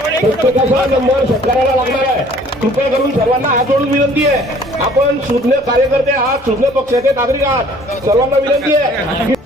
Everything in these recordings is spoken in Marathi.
प्रत्येकाचा नंबर शेतकऱ्याला लागणार आहे. कृपया करून सर्वांना हात जोडून विनंती आहे. आपण सुज्ञ कार्यकर्ते आहात सुज्ञ पक्षाचे नागरिक आहात. सर्वांना विनंती आहे.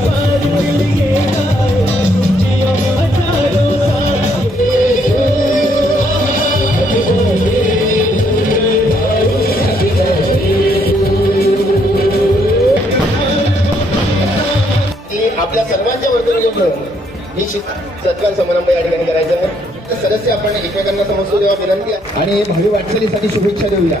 आपल्या सर्वांच्या वर्तणुकी घेऊन निश्चित सत्कार समारंभ या ठिकाणी करायचा आहे. सदस्य आपण एकमेकांना समजतो तेव्हा विनंती. आणि भावी वाटचालीसाठी शुभेच्छा देऊया.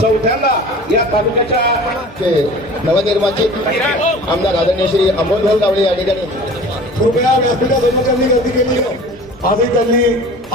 चौथ्यांदा या तालुक्याच्या ते नवनिर्माचित आमदार आदरणीय श्री अमोलभाऊ गावडे या ठिकाणी कृपया व्यासपीठा कर्मचाऱ्यांनी गर्दी केली. आजही त्यांनी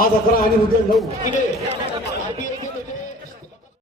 आज अकरा आणि उद्या नऊ.